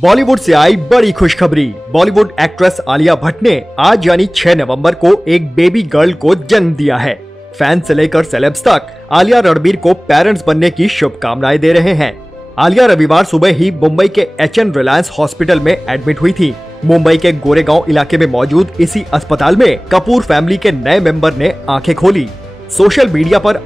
बॉलीवुड से आई बड़ी खुशखबरी। बॉलीवुड एक्ट्रेस आलिया भट्ट ने आज यानी 6 नवंबर को एक बेबी गर्ल को जन्म दिया है। फ़ैन से लेकर सेलेब्स तक आलिया रणबीर को पेरेंट्स बनने की शुभकामनाएँ दे रहे हैं। आलिया रविवार सुबह ही मुंबई के एच एन रिलायंस हॉस्पिटल में एडमिट हुई थी। मुंबई के गोरेगांव इलाके में मौजूद इसी अस्पताल में कपूर फैमिली के नए मेंबर ने आँखें खोली। सोशल मीडिया पर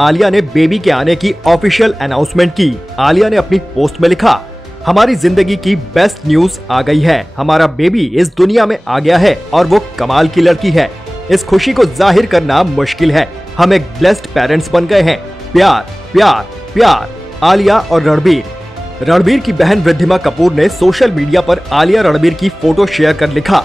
आलिया ने बेबी के आने की ऑफिशियल अनाउंसमेंट की। आलिया ने अपनी पोस्ट में लिखा हमारी ज़िंदगी की बेस्ट न्यूज़ आ गई है। हमारा बेबी इस दुनिया में आ गया है और वो कमाल की लड़की है। इस खुशी को ज़ाहिर करना मुश्किल है। हम एक ब्लेस्ड पेरेंट्स बन गए हैं। प्यार प्यार प्यार, आलिया और रणबीर। रणबीर की बहन वृद्धिमा कपूर ने सोशल मीडिया पर आलिया रणबीर की फ़ोटो शेयर कर लिखा।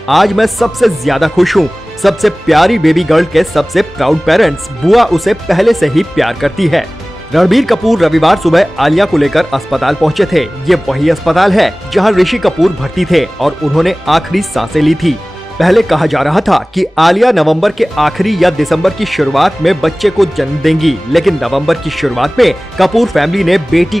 आज मैं सबसे ज़्यादा खुश हूँ। सबसे प्यारी बेबी गर्ल के सबसे प्राउड पेरेंट्स बुआ उसे पहले से ही प्यार करती है। रणबीर कपूर रविवार सुबह आलिया को लेकर अस्पताल पहुँचे थे। ये वही अस्पताल है जहाँ ऋषि कपूर भर्ती थे और उन्होंने आखिरी साँसें ली थी। पहले कहा जा रहा था कि आलिया नवंबर के आखिरी या दिसंबर की शुरुआत में बच्चे को जन्म देंगी, लेकिन नवंबर की शुरुआत में कपूर फैमिली ने बेटी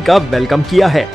का वेलकम किया है।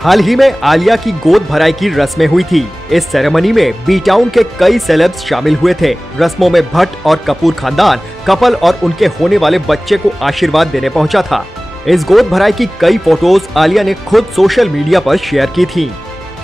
हाल ही में आलिया की गोद भराई की रस्में हुई थी। इस सेरेमनी में बी टाउन के कई सेलेब्स शामिल हुए थे। रस्मों में भट्ट और कपूर खानदान, कपल और उनके होने वाले बच्चे को आशीर्वाद देने पहुँचा था। इस गोद भराई की कई फ़ोटोज़ आलिया ने खुद सोशल मीडिया पर शेयर की थी।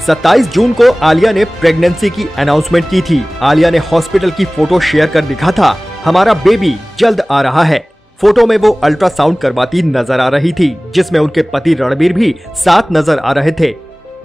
27 जून को आलिया ने प्रेगनेंसी की अनाउंसमेंट की थी। आलिया ने हॉस्पिटल की फ़ोटो शेयर कर दिखा था, हमारा बेबी जल्द आ रहा है। फ़ोटो में वो अल्ट्रासाउंड करवाती नज़र आ रही थी, जिसमें उनके पति रणबीर भी साथ नज़र आ रहे थे।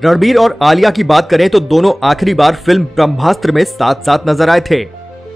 रणबीर और आलिया की बात करें तो दोनों आखिरी बार फ़िल्म ब्रह्मास्त्र में साथ साथ नज़र आए थे।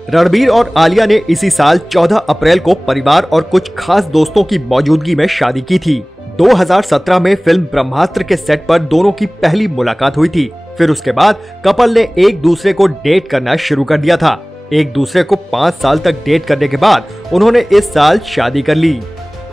रणबीर और आलिया ने इसी साल 14 अप्रैल को परिवार और कुछ खास दोस्तों की मौजूदगी में शादी की थी। 2017 में फ़िल्म ब्रह्मास्त्र के सेट पर दोनों की पहली मुलाकात हुई थी। फिर उसके बाद कपल ने एक दूसरे को डेट करना शुरू कर दिया था। एक दूसरे को पाँच साल तक डेट करने के बाद उन्होंने इस साल शादी कर ली।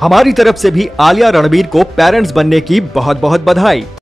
हमारी तरफ़ से भी आलिया रणबीर को पेरेंट्स बनने की बहुत बहुत बधाई।